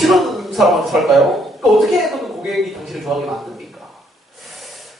싫어하는 사람한테 살까요? 그러니까 어떻게 해도 그 고객이 당신을 좋아하게 만듭니까?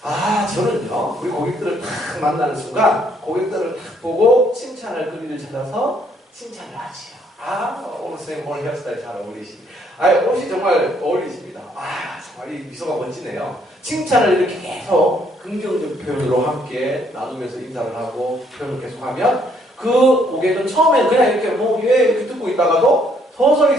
아, 저는요, 우리 고객들을 딱 만나는 순간, 고객들을 딱 보고 칭찬할 거리를 찾아서 칭찬을 하지요. 아, 오늘 선생님 오늘 헤어스타일 잘 어울리시. 아, 옷이 정말 어울리십니다. 아, 정말 이 미소가 멋지네요. 칭찬을 이렇게 계속 긍정적 표현으로 함께 나누면서 인사를 하고 표현을 계속하면 그 고객은 처음엔 그냥 이렇게 뭐, 예, 이렇게 듣고 있다가도 서서히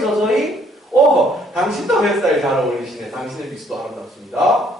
서서히, 어, 당신도 헤어스타일 잘 어울리시네. 당신의 미소도 아름답습니다.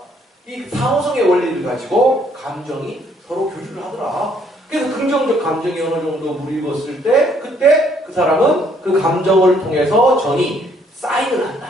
이 상호성의 원리를 가지고 감정이 서로 교류를 하더라. 그래서 긍정적 감정이 어느 정도 무르익었을 때 그때 그 사람은 그 감정을 통해서 정이 사인을 한다.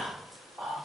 아,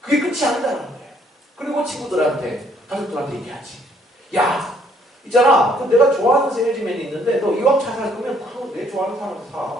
그게 끝이 아니다라는 거예요. 그리고 친구들한테 가족들한테 얘기하지. 야, 있잖아. 그 내가 좋아하는 세일즈맨이 있는데 너 이왕 차 살 거면 그거 내 좋아하는 사람한테 사.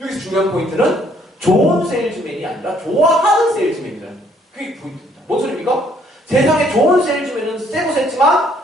여기서 중요한 포인트는 좋은 세일즈맨이 아니라 좋아하는 세일즈맨이라는 그게 포인트입니다. 뭔 소리입니까? 세상에 좋은 세일즈맨은 세고 셌지만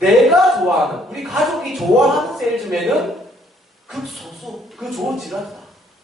내가 좋아하는 우리 가족이 좋아하는 세일즈맨은 그 소수 그 좋은 질환이다.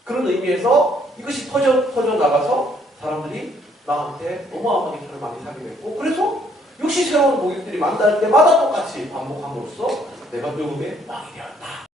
그런 의미에서 이것이 퍼져 퍼져 나가서 사람들이 나한테 어마어마하게 표를 많이 사게 됐고 그래서 역시 새로운 고객들이 만날 때마다 똑같이 반복함으로써 내가 조금의 왕이 되었다.